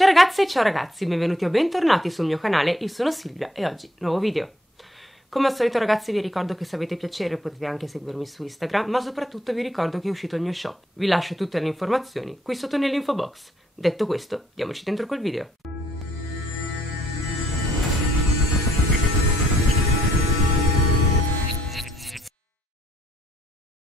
Ciao ragazze e ciao ragazzi, benvenuti o bentornati sul mio canale, io sono Silvia e oggi nuovo video. Come al solito ragazzi vi ricordo che se avete piacere potete anche seguirmi su Instagram, ma soprattutto vi ricordo che è uscito il mio shop. Vi lascio tutte le informazioni qui sotto nell'info box. Detto questo, andiamoci dentro col video.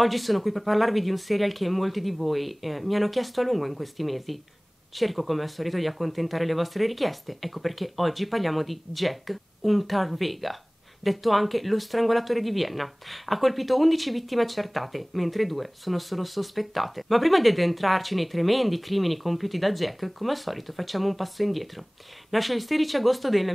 Oggi sono qui per parlarvi di un serial che molti di voi eh, mi hanno chiesto a lungo in questi mesi. Cerco come al solito di accontentare le vostre richieste, ecco perché oggi parliamo di Jack Unterweger, detto anche lo strangolatore di Vienna. Ha colpito 11 vittime accertate, mentre due sono solo sospettate. Ma prima di addentrarci nei tremendi crimini compiuti da Jack, come al solito facciamo un passo indietro. Nasce il 16 agosto del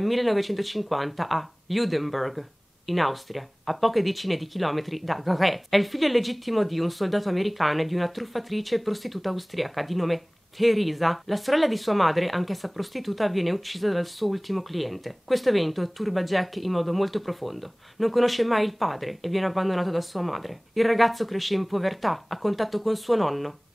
1950 a Judenburg, in Austria, a poche decine di chilometri da Gretz. È il figlio legittimo di un soldato americano e di una truffatrice prostituta austriaca di nome Teresa, la sorella di sua madre, anch'essa prostituta, viene uccisa dal suo ultimo cliente. Questo evento turba Jack in modo molto profondo. Non conosce mai il padre e viene abbandonato da sua madre. Il ragazzo cresce in povertà, a contatto con suo nonno,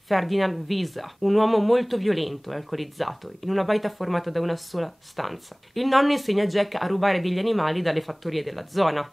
Ferdinand Visa, un uomo molto violento e alcolizzato, in una baita formata da una sola stanza. Il nonno insegna Jack a rubare degli animali dalle fattorie della zona.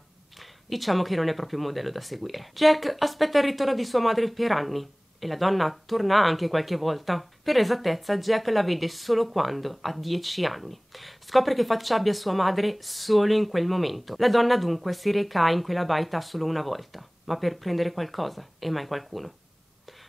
Diciamo che non è proprio un modello da seguire. Jack aspetta il ritorno di sua madre per anni e la donna torna anche qualche volta. Per esattezza, Jack la vede solo quando ha dieci anni. Scopre che faccia abbia sua madre solo in quel momento. La donna dunque si reca in quella baita solo una volta, ma per prendere qualcosa e mai qualcuno.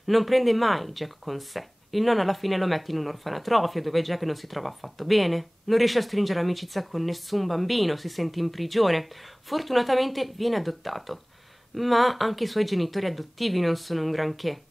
Non prende mai Jack con sé. Il nonno alla fine lo mette in un orfanatrofio dove Jack non si trova affatto bene, non riesce a stringere amicizia con nessun bambino, si sente in prigione. Fortunatamente viene adottato, ma anche i suoi genitori adottivi non sono un granché.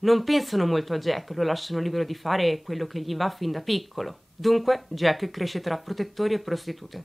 Non pensano molto a Jack, lo lasciano libero di fare quello che gli va fin da piccolo. Dunque Jack cresce tra protettori e prostitute.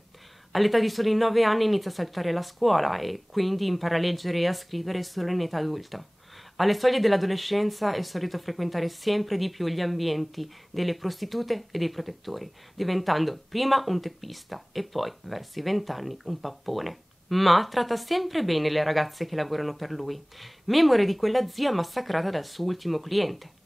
All'età di soli 9 anni inizia a saltare la scuola e quindi impara a leggere e a scrivere solo in età adulta. Alle soglie dell'adolescenza è solito frequentare sempre di più gli ambienti delle prostitute e dei protettori, diventando prima un teppista e poi, verso i vent'anni, un pappone. Ma tratta sempre bene le ragazze che lavorano per lui, memore di quella zia massacrata dal suo ultimo cliente.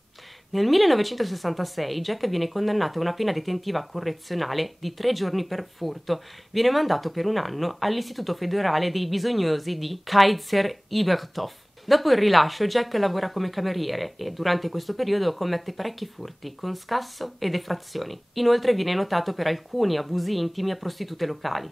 Nel 1966 Jack viene condannato a una pena detentiva correzionale di tre giorni per furto. Viene mandato per un anno all'Istituto federale dei bisognosi di Kaiser Iberthof Dopo il rilascio, Jack lavora come cameriere e durante questo periodo commette parecchi furti, con scasso e defrazioni. Inoltre viene notato per alcuni abusi intimi a prostitute locali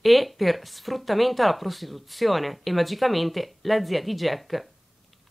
e per sfruttamento alla prostituzione e magicamente la zia di Jack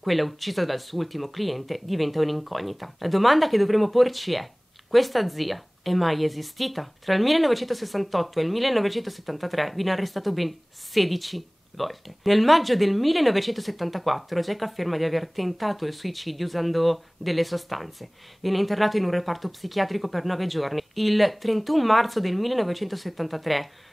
quella uccisa dal suo ultimo cliente, diventa un'incognita. La domanda che dovremmo porci è: questa zia è mai esistita? Tra il 1968 e il 1973 viene arrestato ben 16 volte. Nel maggio del 1974 Jack afferma di aver tentato il suicidio usando delle sostanze. Viene internato in un reparto psichiatrico per nove giorni. Il 31 marzo del 1973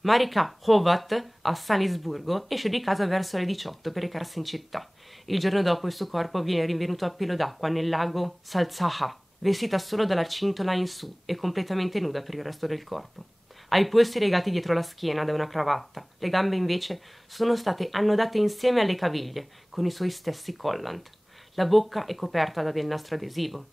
Marika Hovat a Salisburgo esce di casa verso le 18 per recarsi in città. Il giorno dopo il suo corpo viene rinvenuto a pelo d'acqua nel lago Salzaha, vestita solo dalla cintola in su e completamente nuda per il resto del corpo ha i polsi legati dietro la schiena da una cravatta, le gambe invece sono state annodate insieme alle caviglie con i suoi stessi collant. La bocca è coperta da del nastro adesivo.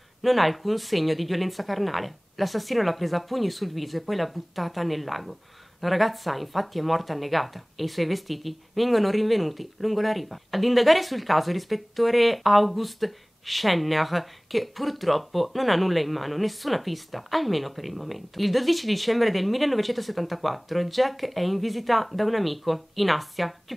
Non ha alcun segno di violenza carnale. L'assassino l'ha presa a pugni sul viso e poi l'ha buttata nel lago. La ragazza infatti è morta annegata e i suoi vestiti vengono rinvenuti lungo la riva. Ad indagare sul caso l'ispettore August Schenner, che purtroppo non ha nulla in mano, nessuna pista, almeno per il momento. Il 12 dicembre del 1974 Jack è in visita da un amico, in Assia, più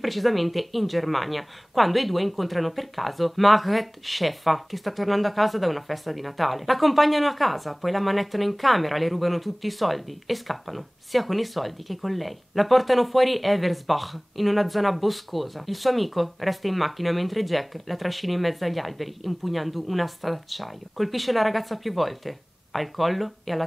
precisamente in Germania, quando i due incontrano per caso Margaret Schäfer, che sta tornando a casa da una festa di Natale. L'accompagnano a casa, poi la manettano in camera, le rubano tutti i soldi e scappano, sia con i soldi che con lei. La portano fuori Eversbach, in una zona boscosa. Il suo amico resta in macchina mentre Jack la trascina in mezzo agli alberi, impugnando impugnando un'asta d'acciaio. Colpisce la ragazza più volte, al collo e alla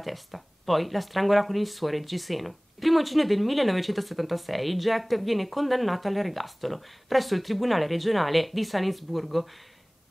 testa. Poi la strangola con il suo reggiseno. Il primo giugno del 1976 Jack viene condannato all'ergastolo presso il tribunale regionale di Salisburgo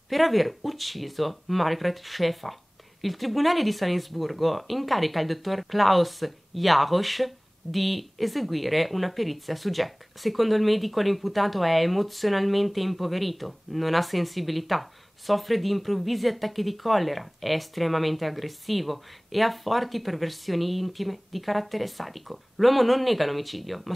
per aver ucciso Margaret Schäfer. Il tribunale di Salisburgo incarica il dottor Klaus Jarosch di eseguire una perizia su Jack. Secondo il medico l'imputato è emozionalmente impoverito, non ha sensibilità, soffre di improvvisi attacchi di collera, è estremamente aggressivo e ha forti perversioni intime di carattere sadico. L'uomo non nega l'omicidio, ma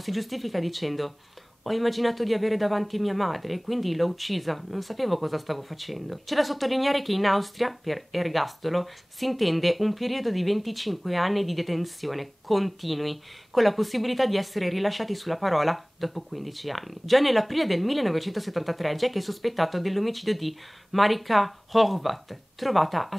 si giustifica dicendo ho immaginato di avere davanti mia madre e quindi l'ho uccisa, non sapevo cosa stavo facendo. C'è da sottolineare che in Austria, per ergastolo, si intende un periodo di 25 anni di detenzione continui, con la possibilità di essere rilasciati sulla parola dopo 15 anni. Già nell'aprile del 1973 Jack è sospettato dell'omicidio di Marika Horvat, trovata a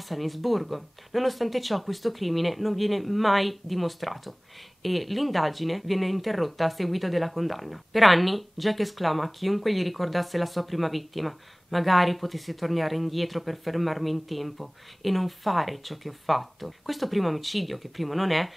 Salisburgo. Nonostante ciò, questo crimine non viene mai dimostrato e l'indagine viene interrotta a seguito della condanna. Per anni Jack esclama a chiunque gli ricordasse la sua prima vittima magari potessi tornare indietro per fermarmi in tempo e non fare ciò che ho fatto. Questo primo omicidio, che primo non è,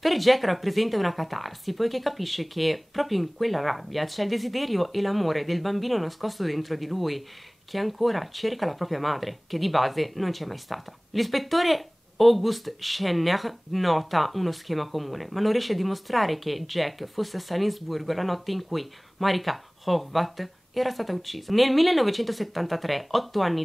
per Jack rappresenta una catarsi, poiché capisce che proprio in quella rabbia c'è il desiderio e l'amore del bambino nascosto dentro di lui, che ancora cerca la propria madre, che di base non c'è mai stata. L'ispettore August Schenner nota uno schema comune, ma non riesce a dimostrare che Jack fosse a Salisburgo la notte in cui Marika Horvat era stata uccisa. Nel 1973, otto anni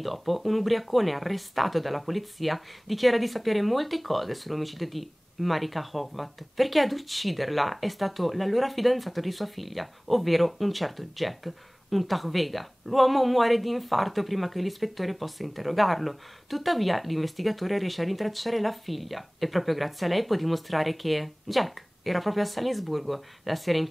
dopo, un ubriacone arrestato dalla polizia dichiara di sapere molte cose sull'omicidio di Marika Horvat, perché ad ucciderla è stato l'allora fidanzato di sua figlia, ovvero un certo Jack, un Tarvega. L'uomo muore di infarto prima che l'ispettore possa interrogarlo, tuttavia l'investigatore riesce a rintracciare la figlia e proprio grazie a lei può dimostrare che Jack era proprio a Salisburgo la sera in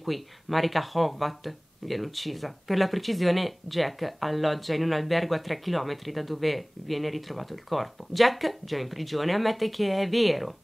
cui Marika Horvat viene uccisa. Per la precisione, Jack alloggia in un albergo a 3 km da dove viene ritrovato il corpo. Jack, già in prigione, ammette che è vero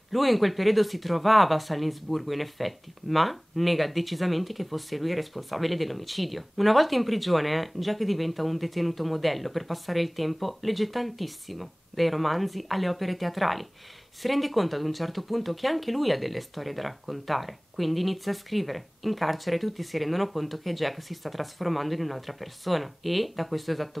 lui in quel periodo si trovava a Salisburgo in effetti, ma nega decisamente che fosse lui responsabile dell'omicidio. Una volta in prigione, Jack diventa un detenuto modello per passare il tempo, legge tantissimo, dai romanzi alle opere teatrali. Si rende conto ad un certo punto che anche lui ha delle storie da raccontare, quindi inizia a scrivere. In carcere tutti si rendono conto che Jack si sta trasformando in un'altra persona e, da questo esatto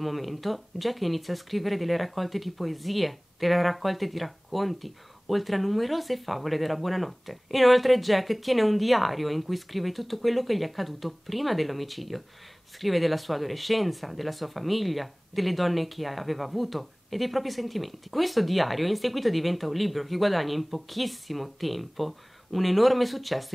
momento, Jack inizia a scrivere delle raccolte di poesie, delle raccolte di racconti oltre a numerose favole della buonanotte. Inoltre Jack tiene un diario in cui scrive tutto quello che gli è accaduto prima dell'omicidio. Scrive della sua adolescenza, della sua famiglia, delle donne che aveva avuto e dei propri sentimenti. Questo diario in seguito diventa un libro che guadagna in pochissimo tempo un enorme successo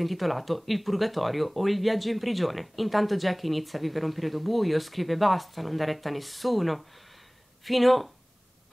intitolato Il Purgatorio o Il viaggio in prigione. Intanto Jack inizia a vivere un periodo buio, scrive basta, non dà retta a nessuno, fino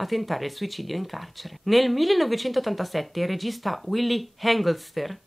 a tentare il suicidio in carcere. Nel 1987 il regista Willy Engelster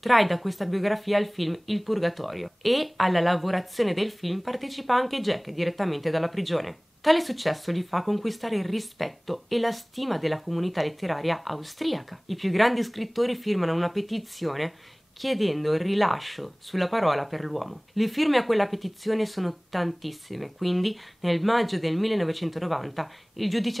trae da questa biografia il film Il Purgatorio e alla lavorazione del film partecipa anche Jack direttamente dalla prigione. Tale successo gli fa conquistare il rispetto e la stima della comunità letteraria austriaca. I più grandi scrittori firmano una petizione chiedendo il rilascio sulla parola per l'uomo. Le firme a quella petizione sono tantissime, quindi nel maggio del 1990 il giudice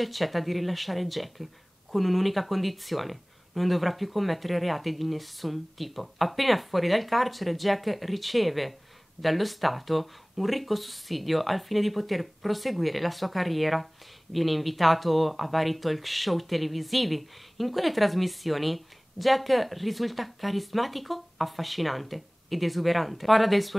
accetta di rilasciare Jack con un'unica condizione. Non dovrà più commettere reati di nessun tipo. Appena fuori dal carcere, Jack riceve dallo Stato un ricco sussidio al fine di poter proseguire la sua carriera. Viene invitato a vari talk show televisivi. In quelle trasmissioni Jack risulta carismatico, affascinante ed esuberante. Parla del suo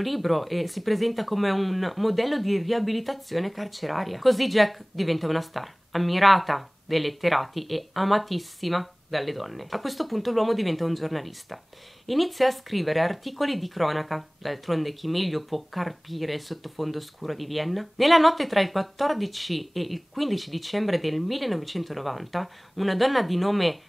libro e si presenta come un modello di riabilitazione carceraria. Così Jack diventa una star, ammirata dai letterati e amatissima dalle donne. A questo punto l'uomo diventa un giornalista. Inizia a scrivere articoli di cronaca, d'altronde chi meglio può carpire il sottofondo scuro di Vienna? Nella notte tra il 14 e il 15 dicembre del 1990, una donna di nome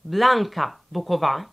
Blanca Bokovà,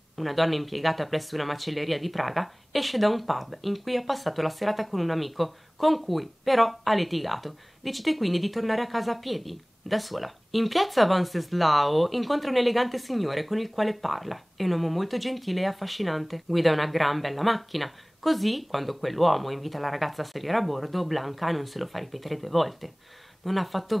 una donna impiegata presso una macelleria di Praga, esce da un pub in cui ha passato la serata con un amico, con cui però ha litigato. Decide quindi di tornare a casa a piedi, da sola. In piazza Vanceslao incontra un elegante signore con il quale parla. È un uomo molto gentile e affascinante. Guida una gran bella macchina. Così, quando quell'uomo invita la ragazza a salire a bordo, Blanca non se lo fa ripetere due volte. Non ha affatto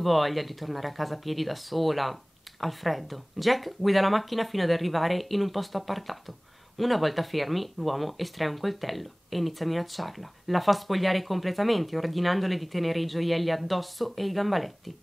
voglia di tornare a casa a piedi da sola, al freddo. Jack guida la macchina fino ad arrivare in un posto appartato. Una volta fermi, l'uomo estrae un coltello e inizia a minacciarla. La fa spogliare completamente, ordinandole di tenere i gioielli addosso e i gambaletti.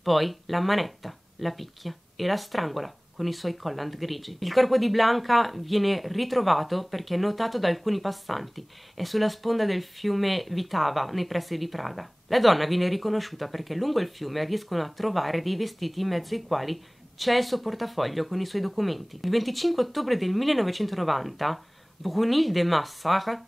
Poi la manetta, la picchia e la strangola con i suoi collant grigi. Il corpo di Blanca viene ritrovato perché notato da alcuni passanti. È sulla sponda del fiume Vitava, nei pressi di Praga. La donna viene riconosciuta perché lungo il fiume riescono a trovare dei vestiti in mezzo ai quali c'è il suo portafoglio con i suoi documenti. Il 25 ottobre del 1990 Brunilde Massar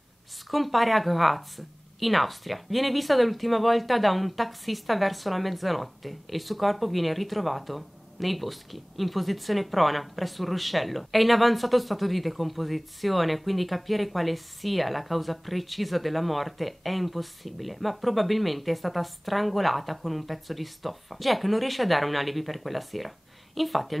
scompare a Graz, in Austria. Viene vista dall'ultima volta da un taxista verso la mezzanotte e il suo corpo viene ritrovato nei boschi, in posizione prona, presso un ruscello. È in avanzato stato di decomposizione, quindi capire quale sia la causa precisa della morte è impossibile, ma probabilmente è stata strangolata con un pezzo di stoffa. Jack non riesce a dare un alibi per quella sera. Infatti, al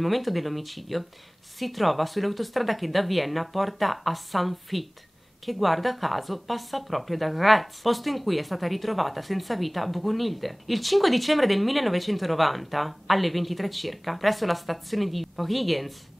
momento dell'omicidio, si trova sull'autostrada che da Vienna porta a Sanfit, che guarda caso passa proprio da Graz, posto in cui è stata ritrovata senza vita Brunilde. Il 5 dicembre del 1990, alle 23 circa, presso la stazione di Bregenz,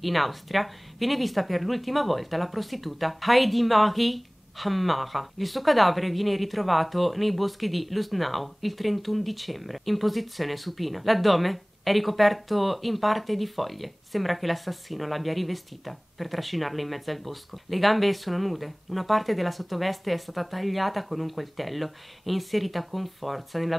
in Austria, viene vista per l'ultima volta la prostituta Heidi Marie Hammara. Il suo cadavere viene ritrovato nei boschi di Lusnau il 31 dicembre, in posizione supina. L'addome è ricoperto in parte di foglie. Sembra che l'assassino l'abbia rivestita per trascinarla in mezzo al bosco. Le gambe sono nude, una parte della sottoveste è stata tagliata con un coltello e inserita con forza nella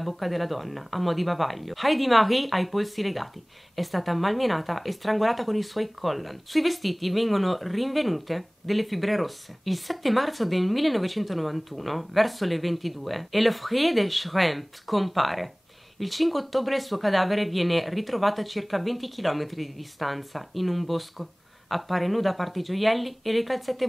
bocca della donna, a mo' di bavaglio. Heidi Marie ha i polsi legati, è stata malmenata e strangolata con i suoi collan. Sui vestiti vengono rinvenute delle fibre rosse. Il 7 marzo del 1991, verso le 22, Elfriede Schremp compare il 5 ottobre il suo cadavere viene ritrovato a circa 20 km di distanza, in un bosco. Appare nuda a parte i gioielli e le calzette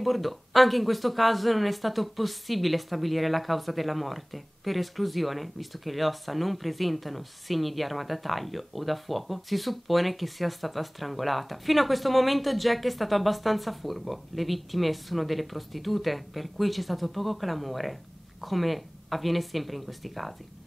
bordeaux. Anche in questo caso non è stato possibile stabilire la causa della morte. Per esclusione, visto che le ossa non presentano segni di arma da taglio o da fuoco, si suppone che sia stata strangolata. Fino a questo momento Jack è stato abbastanza furbo. Le vittime sono delle prostitute, per cui c'è stato poco clamore, come avviene sempre in questi casi.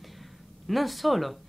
Non solo.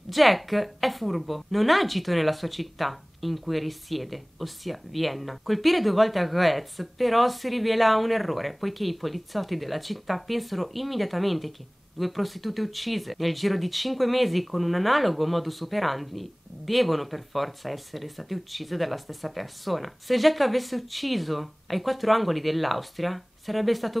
Jack è furbo, non agito nella sua città in cui risiede, ossia Vienna. Colpire due volte a Goetz però si rivela un errore, poiché i poliziotti della città pensano immediatamente che due prostitute uccise nel giro di cinque mesi con un analogo modus operandi devono per forza essere state uccise dalla stessa persona. Se Jack avesse ucciso ai quattro angoli dell'Austria, sarebbe stato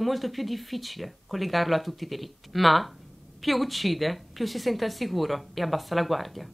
molto più difficile collegarlo a tutti i delitti. Ma più uccide, più si sente al sicuro e abbassa la guardia.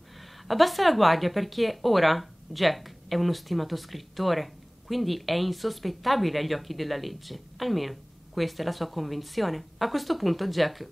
Abbassa la guardia perché ora Jack è uno stimato scrittore, quindi è insospettabile agli occhi della legge, almeno questa è la sua convinzione. A questo punto Jack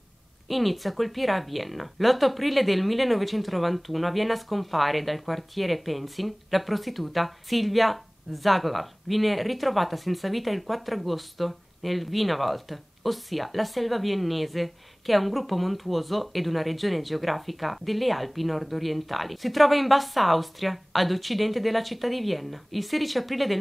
inizia a colpire a Vienna. L'8 aprile del 1991 a Vienna scompare dal quartiere Pensin la prostituta Silvia Zaglar. Viene ritrovata senza vita il 4 agosto nel Wienerwald, ossia la selva viennese, che è un gruppo montuoso ed una regione geografica delle Alpi nord-orientali. Si trova in Bassa Austria, ad occidente della città di Vienna. Il 16 aprile del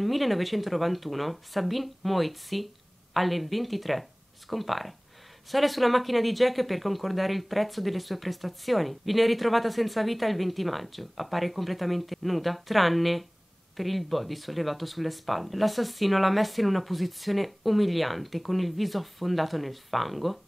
1991 Sabine Moizzi, alle 23, scompare. Sale sulla macchina di Jack per concordare il prezzo delle sue prestazioni. Viene ritrovata senza vita il 20 maggio. Appare completamente nuda, tranne per il body sollevato sulle spalle. L'assassino l'ha messa in una posizione umiliante, con il viso affondato nel fango,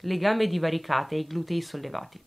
le gambe divaricate e i glutei sollevati.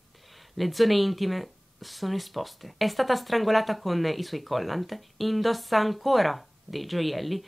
Le zone intime sono esposte. È stata strangolata con i suoi collant, indossa ancora dei gioielli,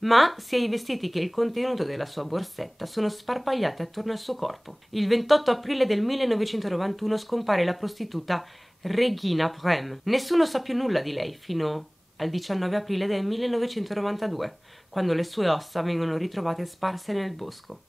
ma sia i vestiti che il contenuto della sua borsetta sono sparpagliati attorno al suo corpo. Il 28 aprile del 1991 scompare la prostituta Regina Prem. Nessuno sa più nulla di lei fino al 19 aprile del 1992, quando le sue ossa vengono ritrovate sparse nel bosco.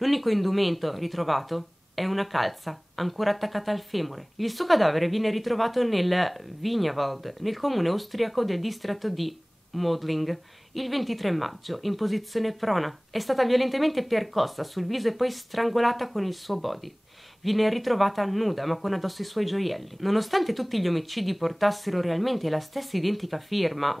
L'unico indumento ritrovato è una calza ancora attaccata al femore. Il suo cadavere viene ritrovato nel Vignavald, nel comune austriaco del distretto di Modling, il 23 maggio, in posizione prona. È stata violentemente percossa sul viso e poi strangolata con il suo body viene ritrovata nuda ma con addosso i suoi gioielli. Nonostante tutti gli omicidi portassero realmente la stessa identica firma,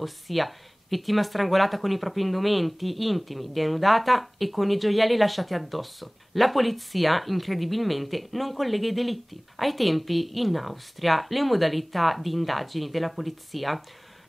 ossia vittima strangolata con i propri indumenti intimi, denudata e con i gioielli lasciati addosso. La polizia, incredibilmente, non collega i delitti. Ai tempi, in Austria, le modalità di indagini della polizia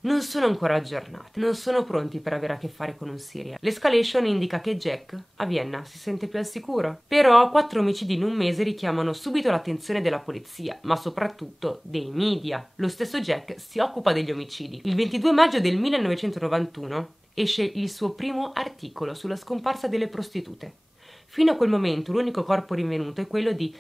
non sono ancora aggiornati, non sono pronti per avere a che fare con un serial. L'escalation indica che Jack a Vienna si sente più al sicuro. Però quattro omicidi in un mese richiamano subito l'attenzione della polizia, ma soprattutto dei media. Lo stesso Jack si occupa degli omicidi. Il 22 maggio del 1991 esce il suo primo articolo sulla scomparsa delle prostitute. Fino a quel momento l'unico corpo rinvenuto è quello di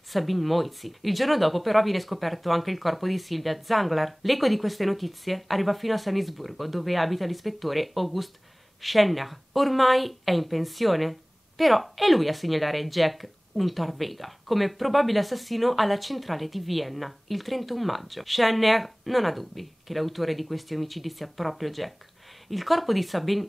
Sabine Moizzi. Il giorno dopo però viene scoperto anche il corpo di Silvia Zanglar. L'eco di queste notizie arriva fino a Salisburgo, dove abita l'ispettore August Schenner. Ormai è in pensione, però è lui a segnalare Jack Unterweger come probabile assassino alla centrale di Vienna il 31 maggio. Schenner non ha dubbi che l'autore di questi omicidi sia proprio Jack. Il corpo di Sabine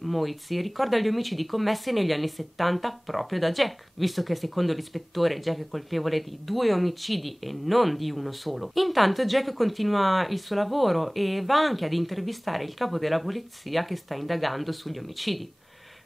Moizzi ricorda gli omicidi commessi negli anni 70 proprio da Jack, visto che secondo l'ispettore Jack è colpevole di due omicidi e non di uno solo. Intanto Jack continua il suo lavoro e va anche ad intervistare il capo della polizia che sta indagando sugli omicidi.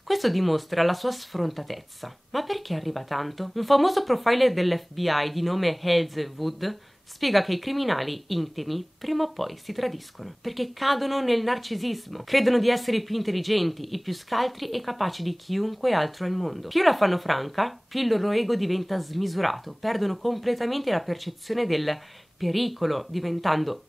Questo dimostra la sua sfrontatezza. Ma perché arriva tanto? Un famoso profiler dell'FBI di nome Hazelwood spiega che i criminali intimi prima o poi si tradiscono, perché cadono nel narcisismo, credono di essere i più intelligenti, i più scaltri e capaci di chiunque altro al mondo. Più la fanno franca, più il loro ego diventa smisurato, perdono completamente la percezione del pericolo, diventando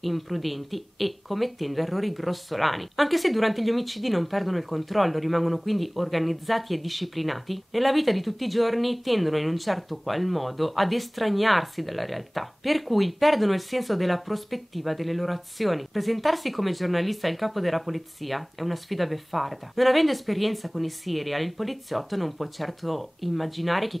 imprudenti e commettendo errori grossolani. Anche se durante gli omicidi non perdono il controllo, rimangono quindi organizzati e disciplinati, nella vita di tutti i giorni tendono in un certo qual modo ad estraniarsi dalla realtà, per cui perdono il senso della prospettiva delle loro azioni. Presentarsi come giornalista al capo della polizia è una sfida beffarda. Non avendo esperienza con i serial, il poliziotto non può certo immaginare che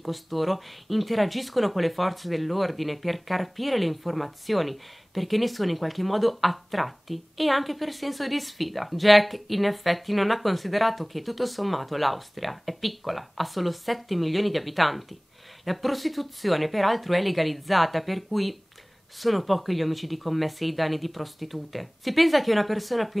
costoro interagiscono con le forze dell'ordine per carpire le informazioni azioni, perché ne sono in qualche modo attratti e anche per senso di sfida. Jack in effetti non ha considerato che tutto sommato l'Austria è piccola, ha solo 7 milioni di abitanti. La prostituzione peraltro è legalizzata, per cui sono pochi gli omicidi commessi ai danni di prostitute. Si pensa che una persona più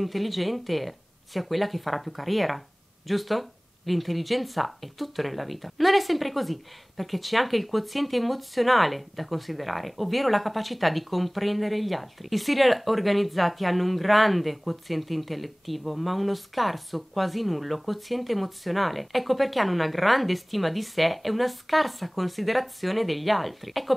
intelligente sia quella che farà più carriera, giusto? L'intelligenza è tutto nella vita. Non è sempre così, perché c'è anche il quoziente emozionale da considerare, ovvero la capacità di comprendere gli altri. I serial organizzati hanno un grande quoziente intellettivo, ma uno scarso, quasi nullo quoziente emozionale. Ecco perché hanno una grande stima di sé e una scarsa considerazione degli altri. Ecco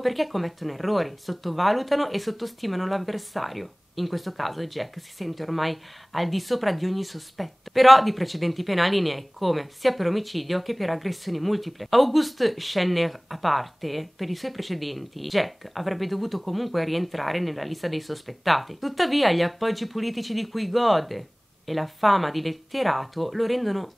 perché commettono errori, sottovalutano e sottostimano l'avversario in questo caso Jack si sente ormai al di sopra di ogni sospetto. Però di precedenti penali ne è come, sia per omicidio che per aggressioni multiple. August Schenner a parte, per i suoi precedenti, Jack avrebbe dovuto comunque rientrare nella lista dei sospettati. Tuttavia gli appoggi politici di cui gode, e la fama di letterato lo rendono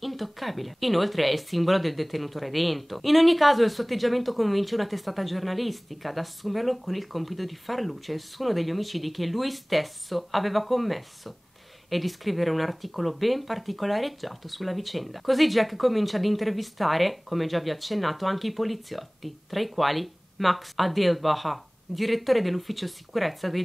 intoccabile. Inoltre è il simbolo del detenuto redento. In ogni caso il suo atteggiamento convince una testata giornalistica ad assumerlo con il compito di far luce su uno degli omicidi che lui stesso aveva commesso e di scrivere un articolo ben particolareggiato sulla vicenda. Così Jack comincia ad intervistare, come già vi ho accennato, anche i poliziotti, tra i quali Max Adelbacher, direttore dell'ufficio sicurezza del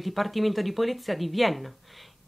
Dipartimento di Polizia di Vienna,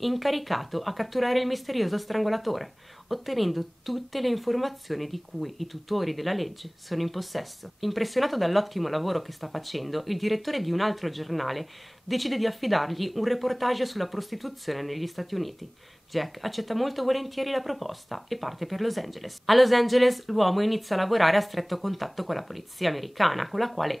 incaricato a catturare il misterioso strangolatore, ottenendo tutte le informazioni di cui i tutori della legge sono in possesso. Impressionato dall'ottimo lavoro che sta facendo, il direttore di un altro giornale decide di affidargli un reportage sulla prostituzione negli Stati Uniti. Jack accetta molto volentieri la proposta e parte per Los Angeles. A Los Angeles l'uomo inizia a lavorare a stretto contatto con la polizia americana, con la quale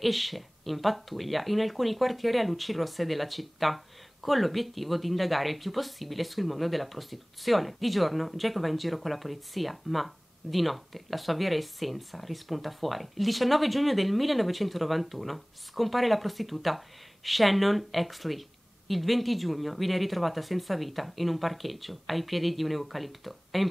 esce in pattuglia in alcuni quartieri a luci rosse della città con l'obiettivo di indagare il più possibile sul mondo della prostituzione. Di giorno Jack va in giro con la polizia, ma di notte la sua vera essenza rispunta fuori. Il 19 giugno del 1991 scompare la prostituta Shannon Exley. Il 20 giugno viene ritrovata senza vita in un parcheggio ai piedi di un eucalipto. È in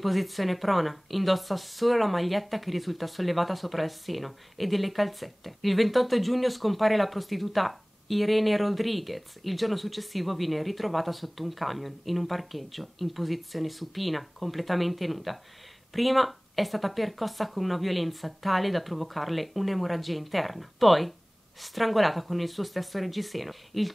posizione prona, indossa solo la maglietta che risulta sollevata sopra il seno e delle calzette. Il 28 giugno scompare la prostituta Irene Rodriguez il giorno successivo viene ritrovata sotto un camion in un parcheggio in posizione supina, completamente nuda. Prima è stata percossa con una violenza tale da provocarle un'emorragia interna. Poi strangolata con il suo stesso reggiseno. Il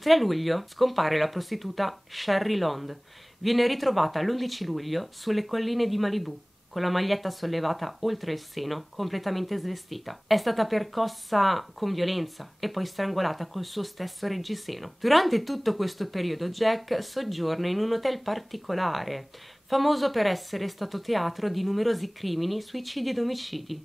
3 luglio scompare la prostituta Sherry Lond. Viene ritrovata l'11 luglio sulle colline di Malibu con la maglietta sollevata oltre il seno, completamente svestita. È stata percossa con violenza e poi strangolata col suo stesso reggiseno. Durante tutto questo periodo Jack soggiorna in un hotel particolare, famoso per essere stato teatro di numerosi crimini, suicidi ed omicidi,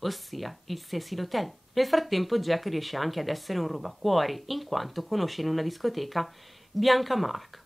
ossia il Cecil Hotel. Nel frattempo Jack riesce anche ad essere un rubacuori, in quanto conosce in una discoteca Bianca Mark.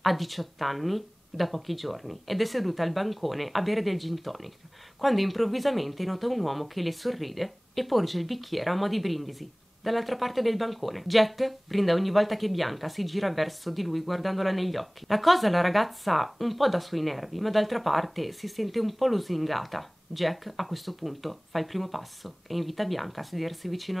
A 18 anni da pochi giorni ed è seduta al bancone a bere del gin tonic, quando improvvisamente nota un uomo che le sorride e porge il bicchiere a mo' di brindisi dall'altra parte del bancone. Jack brinda ogni volta che Bianca si gira verso di lui guardandola negli occhi. La cosa la ragazza un po' dà sui nervi, ma d'altra parte si sente un po' lusingata. Jack a questo punto fa il primo passo e invita Bianca a sedersi vicino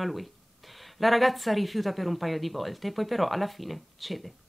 a lui. La ragazza rifiuta per un paio di volte, poi però alla fine cede.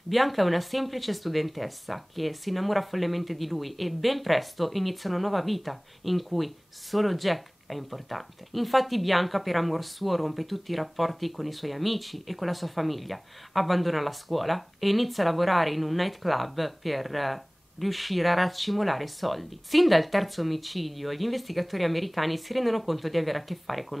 Bianca è una semplice studentessa che si innamora follemente di lui e ben presto inizia una nuova vita in cui solo Jack è importante. Infatti Bianca per amor suo rompe tutti i rapporti con i suoi amici e con la sua famiglia, abbandona la scuola e inizia a lavorare in un nightclub per uh, riuscire a raccimolare soldi. Sin dal terzo omicidio gli investigatori americani si rendono conto di avere a che fare con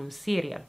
un serial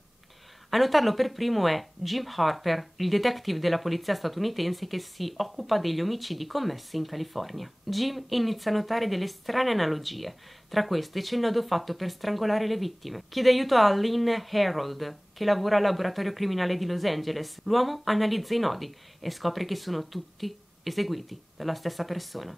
a notarlo per primo è Jim Harper, il detective della polizia statunitense che si occupa degli omicidi commessi in California. Jim inizia a notare delle strane analogie, tra queste c'è il nodo fatto per strangolare le vittime. Chiede aiuto a Lynn Harold, che lavora al laboratorio criminale di Los Angeles. L'uomo analizza i nodi e scopre che sono tutti eseguiti dalla stessa persona.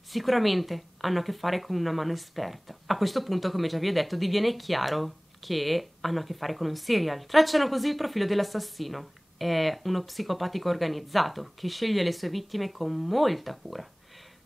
Sicuramente hanno a che fare con una mano esperta. A questo punto, come già vi ho detto, diviene chiaro che hanno a che fare con un serial. Tracciano così il profilo dell'assassino. È uno psicopatico organizzato che sceglie le sue vittime con molta cura.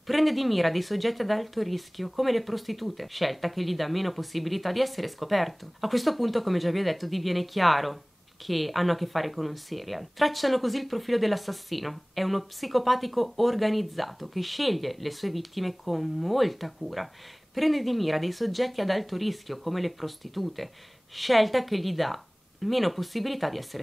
Prende di mira dei soggetti ad alto rischio come le prostitute, scelta che gli dà meno possibilità di essere scoperto. A questo punto, come già vi ho detto, diviene chiaro che hanno a che fare con un serial. Tracciano così il profilo dell'assassino. È uno psicopatico organizzato che sceglie le sue vittime con molta cura, prende di mira dei soggetti ad alto rischio come le prostitute, scelta che gli dà meno possibilità di essere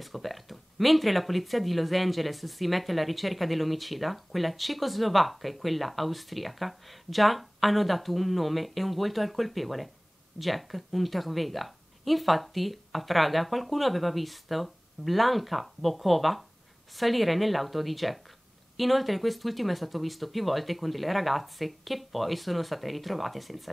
scoperto. Mentre la polizia di Los Angeles si mette alla ricerca dell'omicida, quella cecoslovacca e quella austriaca già hanno dato un nome e un volto al colpevole, Jack Untervega. Infatti, a Praga qualcuno aveva visto Blanca Bokova salire nell'auto di Jack. Inoltre quest'ultimo è stato visto più volte con delle ragazze che poi sono state ritrovate senza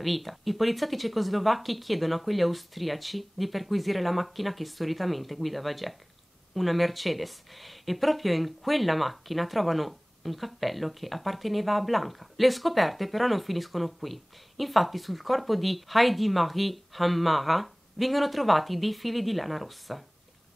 vita. I poliziotti cecoslovacchi chiedono a quelli austriaci di perquisire la macchina che solitamente guidava Jack, una Mercedes, e proprio in quella macchina trovano un cappello che apparteneva a Blanca. Le scoperte però non finiscono qui. Infatti sul corpo di Heidi Marie Hammara vengono trovati dei fili di lana rossa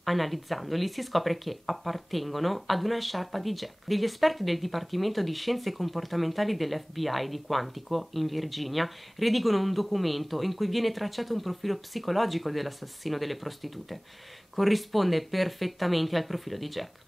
analizzandoli si scopre che appartengono ad una sciarpa di Jack. Degli esperti del Dipartimento di Scienze Comportamentali dell'FBI di Quantico, in Virginia, redigono un documento in cui viene tracciato un profilo psicologico dell'assassino delle prostitute. Corrisponde perfettamente al profilo di Jack.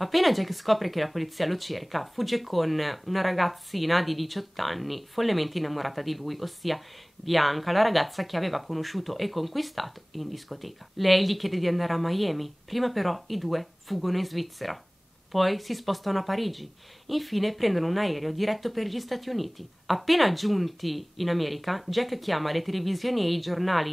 Appena Jack scopre che la polizia lo cerca, fugge con una ragazzina di 18 anni, follemente innamorata di lui, ossia Bianca, la ragazza che aveva conosciuto e conquistato in discoteca. Lei gli chiede di andare a Miami, prima però i due fuggono in Svizzera. Poi si spostano a Parigi. Infine prendono un aereo diretto per gli Stati Uniti. Appena giunti in America, Jack chiama le televisioni e i giornali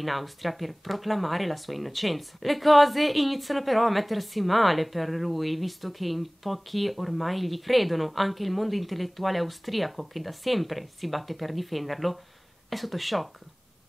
in Austria per proclamare la sua innocenza. Le cose iniziano però a mettersi male per lui, visto che in pochi ormai gli credono. Anche il mondo intellettuale austriaco, che da sempre si batte per difenderlo, è sotto shock.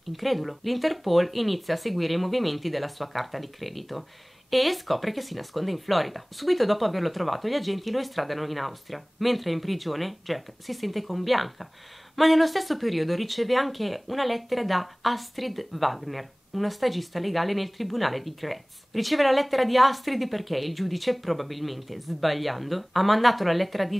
Incredulo. L'Interpol inizia a seguire i movimenti della sua carta di credito e scopre che si nasconde in Florida. Subito dopo averlo trovato, gli agenti lo estradano in Austria, mentre in prigione Jack si sente con Bianca, ma nello stesso periodo riceve anche una lettera da Astrid Wagner, una stagista legale nel tribunale di Graz. Riceve la lettera di Astrid perché il giudice, probabilmente sbagliando, ha mandato la lettera di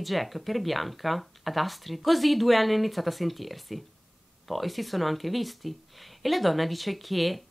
Jack per Bianca ad Astrid. Così i due hanno iniziato a sentirsi. Poi si sono anche visti e la donna dice che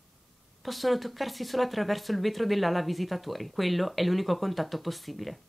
possono toccarsi solo attraverso il vetro dell'ala visitatori. Quello è l'unico contatto possibile.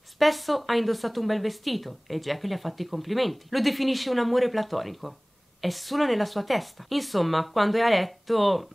Spesso ha indossato un bel vestito e Jack le ha fatto i complimenti. Lo definisce un amore platonico. È solo nella sua testa. Insomma, quando è a letto,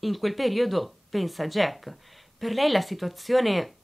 in quel periodo, pensa Jack. Per lei la situazione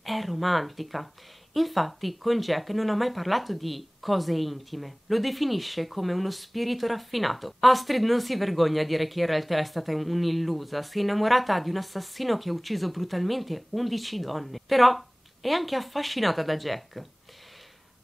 è romantica Infatti con Jack non ha mai parlato di cose intime, lo definisce come uno spirito raffinato. Astrid non si vergogna a dire che in realtà è stata un'illusa, si è innamorata di un assassino che ha ucciso brutalmente 11 donne, però è anche affascinata da Jack.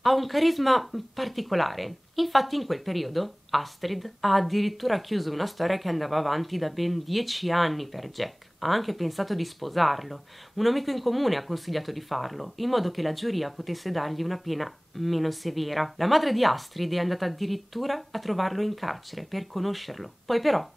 Ha un carisma particolare, infatti in quel periodo Astrid ha addirittura chiuso una storia che andava avanti da ben 10 anni per Jack ha anche pensato di sposarlo. Un amico in comune ha consigliato di farlo, in modo che la giuria potesse dargli una pena meno severa. La madre di Astrid è andata addirittura a trovarlo in carcere per conoscerlo. Poi però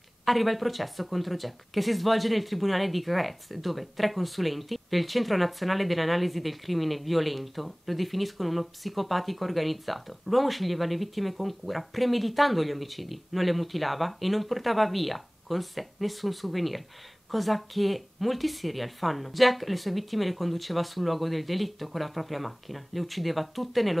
arriva il processo contro Jack, che si svolge nel tribunale di Graz, dove tre consulenti del Centro Nazionale dell'Analisi del Crimine Violento lo definiscono uno psicopatico organizzato. L'uomo sceglieva le vittime con cura, premeditando gli omicidi, non le mutilava e non portava via con sé nessun souvenir, cosa che molti serial fanno. Jack le sue vittime le conduceva sul luogo del delitto con la propria macchina, le uccideva tutte nello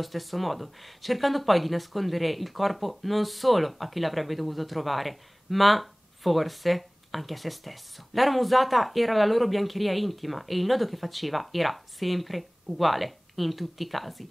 stesso modo, cercando poi di nascondere il corpo non solo a chi l'avrebbe dovuto trovare, ma forse anche a se stesso. L'arma usata era la loro biancheria intima e il nodo che faceva era sempre uguale in tutti i casi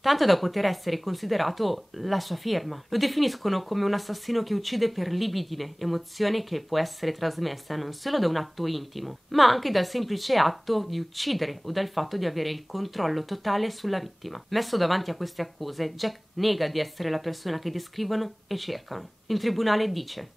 tanto da poter essere considerato la sua firma. Lo definiscono come un assassino che uccide per libidine, emozione che può essere trasmessa non solo da un atto intimo, ma anche dal semplice atto di uccidere o dal fatto di avere il controllo totale sulla vittima. Messo davanti a queste accuse, Jack nega di essere la persona che descrivono e cercano. In tribunale dice: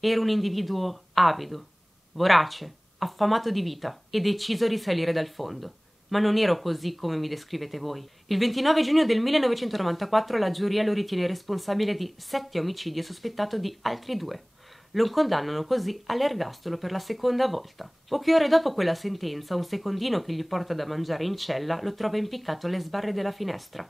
Era un individuo avido, vorace, affamato di vita e deciso a risalire dal fondo ma non ero così come mi descrivete voi. Il 29 giugno del 1994 la giuria lo ritiene responsabile di sette omicidi e sospettato di altri due lo condannano così all'ergastolo per la seconda volta. Poche ore dopo quella sentenza, un secondino che gli porta da mangiare in cella lo trova impiccato alle sbarre della finestra.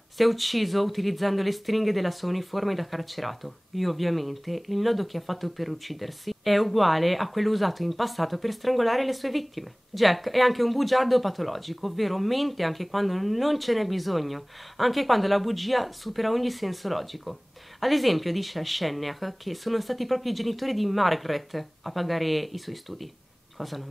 Si è ucciso utilizzando le stringhe della sua uniforme da carcerato. E ovviamente il nodo che ha fatto per uccidersi è uguale a quello usato in passato per strangolare le sue vittime. Jack è anche un bugiardo patologico, ovvero mente anche quando non ce n'è bisogno, anche quando la bugia supera ogni senso logico. Ad esempio dice a Shenner che sono stati proprio i genitori di Margaret a pagare i suoi studi, cosa non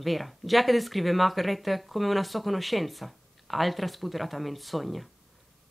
vera. Jack descrive Margaret come una sua conoscenza, altra sputerata menzogna.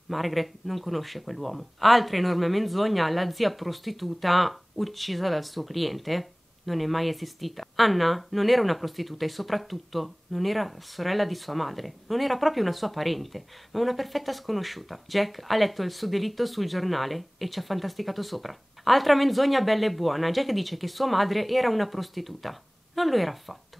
Margaret non conosce quell'uomo. Altra enorme menzogna, la zia prostituta uccisa dal suo cliente, non è mai esistita. Anna non era una prostituta e soprattutto non era sorella di sua madre, non era proprio una sua parente, ma una perfetta sconosciuta. Jack ha letto il suo delitto sul giornale e ci ha fantasticato sopra. Altra menzogna bella e buona, Jack dice che sua madre era una prostituta. Non lo era affatto.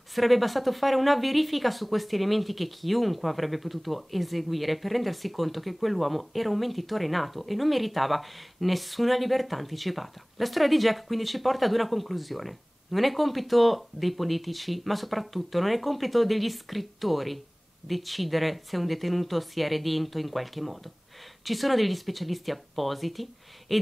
Sarebbe bastato fare una verifica su questi elementi che chiunque avrebbe potuto eseguire per rendersi conto che quell'uomo era un mentitore nato e non meritava nessuna libertà anticipata. La storia di Jack quindi ci porta ad una conclusione. Non è compito dei politici, ma soprattutto non è compito degli scrittori decidere se un detenuto si è redento in qualche modo. Ci sono degli specialisti appositi e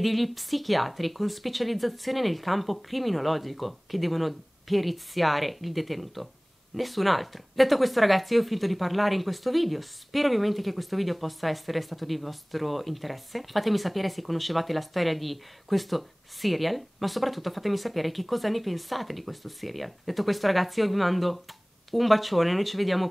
degli psichiatri con specializzazione nel campo criminologico che devono periziare il detenuto nessun altro. Detto questo ragazzi io ho finito di parlare in questo video, spero ovviamente che questo video possa essere stato di vostro interesse, fatemi sapere se conoscevate la storia di questo serial, ma soprattutto fatemi sapere che cosa ne pensate di questo serial. Detto questo ragazzi io vi mando un bacione, noi ci vediamo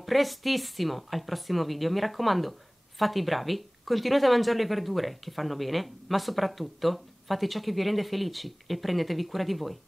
prestissimo al prossimo video, mi raccomando fate i bravi, continuate a mangiare le verdure che fanno bene, ma soprattutto fate ciò che vi rende felici e prendetevi cura di voi.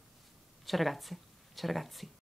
Ciao ragazze, ciao ragazzi.